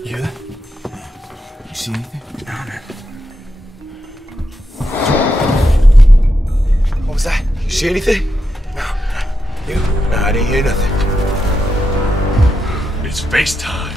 You hear that? You see anything? No, man. What was that? You see anything? No. You? No, I didn't hear nothing. It's FaceTime.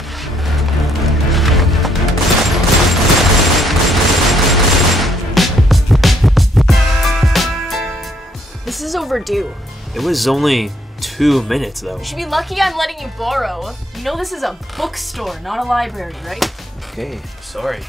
This is overdue. It was only two minutes though. You should be lucky I'm letting you borrow. You know this is a bookstore, not a library, right? Okay, sorry.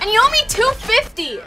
And you owe me 250.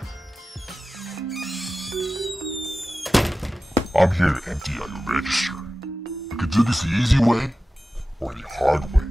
I'm here to empty out your register. You can do this the easy way or the hard way.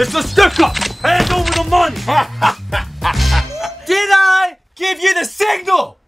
It's a stick up! Hand over the money! Did I give you the signal?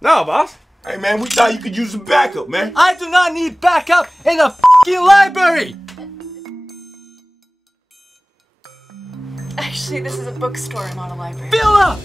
No, boss. Hey, man, we thought you could use some backup, man. I do not need backup in a fucking library. Actually, this is a bookstore, not a library. Fill up.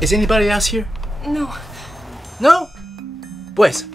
Is anybody else here? No. No? Boys,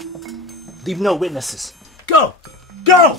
leave no witnesses. Go! Go!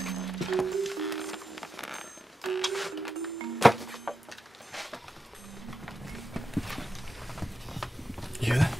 You hear that?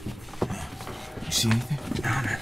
You see anything? No, man.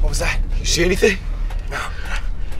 What was that? You see anything? No.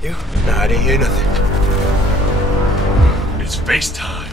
You? No, I didn't hear nothing. It's FaceTime.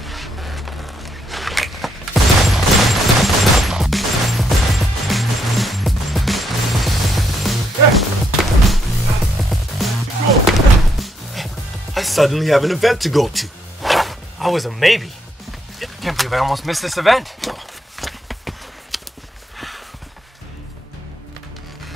I suddenly have an event to go to. I was a maybe. Can't believe I almost missed this event.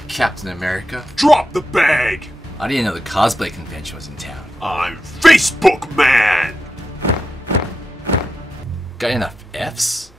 Captain America? Drop the bag! I didn't know the cosplay convention was in town. I'm Facebook Man! Got enough F's?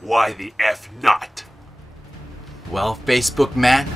Why the F not? Well, Facebook man,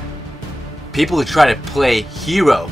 people who try to play hero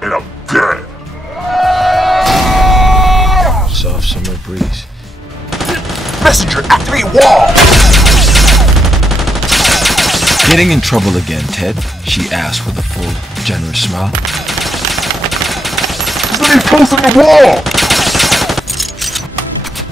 And I'm dead. Soft summer breeze. Messenger, activate wall! Getting in trouble again, Ted? She asked with a full, generous smile. Somebody post on the wall!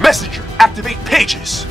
Messenger, activate pages!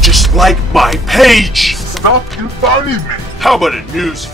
Just like my page! Stop inviting me! How about a news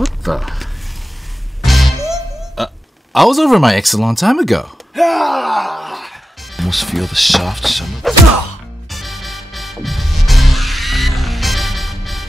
What the? Uh, I was over my ex a long time ago. Almost feel the soft summer.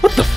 What the?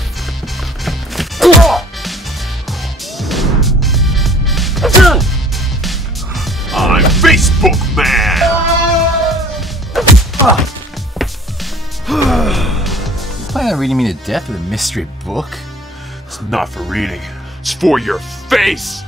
I'm Facebook Man! You plan on reading me to death with a mystery book? It's not for reading. It's for your face!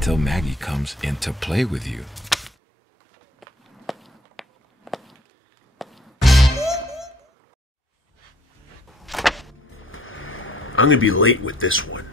Till Maggie comes in to play with you. I'm gonna be late with this one.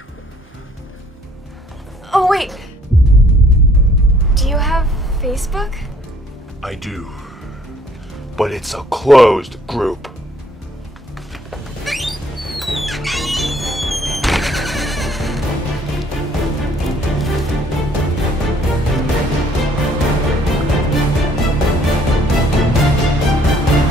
Oh, wait. Do you have Facebook? I do. But it's a closed group.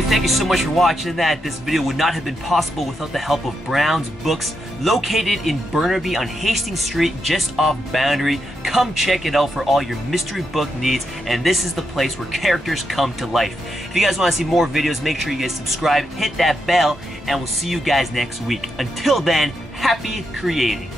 Thank you so much for watching that. This video would not have been possible without the help of Brown's Books, located in Burnaby on Hastings Street, just off Boundary. Come check it out for all your mystery book needs, and this is the place where characters come to life. If you guys want to see more videos, make sure you guys subscribe, hit that bell, and we'll see you guys next week. Until then, happy creating.